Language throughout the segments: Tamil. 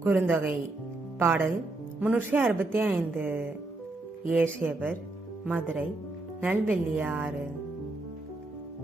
குறுந்தொகை பாடல் முன்னூற்றி அறுபத்தி ஐந்து. ஏசியவர் மதுரை நல்வெள்ளியாறு.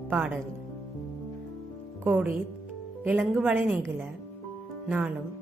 பாடல். கோடி இலங்கு வலை நெகிழ நாளும்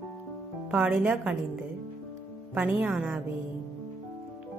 பாடில கழிந்து பணியானாவே.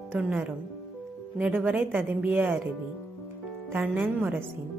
துன்னரும் நெடுவரை ததும்பிய அருவி தன்னன் முரசின்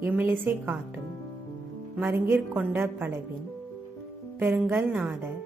இமிலிசை காட்டும் மருங்கிற் கொண்ட பலவின் பெருங்கல் நாத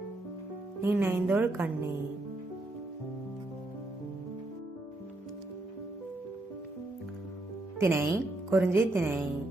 நீ நைந்தோள் கண்ணே. திணை குறிஞ்சி திணை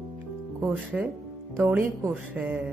கூஷு தோழி கூஷு.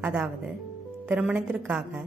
அதாவது திருமணத்திற்காக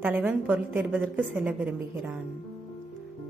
தலைவன் பொருள் தேர்வதற்கு செல்ல விரும்புகிறான்.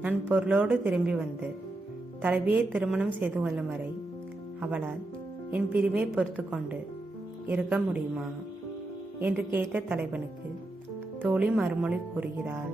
நான் பொருளோடு திரும்பி வந்து தலைவியை திருமணம் செய்து கொள்ளும் வரை அவளால் என் பிரிவை பொறுத்து கொண்டு இருக்க முடியுமா? என்று கேட்ட தலைவனுக்கு தோழி மறுமொழி கூறுகிறாள்.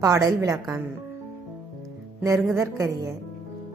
பாடல் விளக்கம். நெருங்குதற்கரிய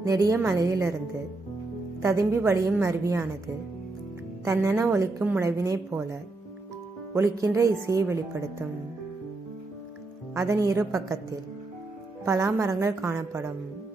நெடிய மலையிலிருந்து ததும்பி வழியும் அருவியானது தன்னென ஒலிக்கும் முளைவினைப் போல ஒலிக்கின்ற இசையை வெளிப்படுத்தும். அதன் இரு பக்கத்தில் பலா மரங்கள் காணப்படும்.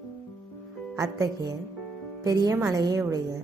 அத்தகைய பெரிய மலையே உடைய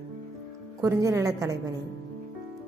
குறிஞ்சி நில தலைவனே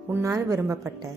உன்னால் விரும்பப்பட்ட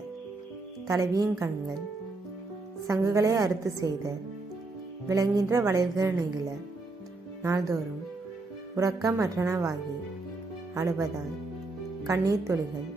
தலைவியின் கண்கள் சங்குகளை அறுத்து செய்த விளங்கின்ற வளையல்கள் நெகிழ நாள்தோறும் உறக்கமற்றனவாகி அழுவதால் கண்ணீர் துளிகள்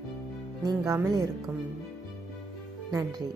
நீங்காமல் இருக்கும். நன்றி.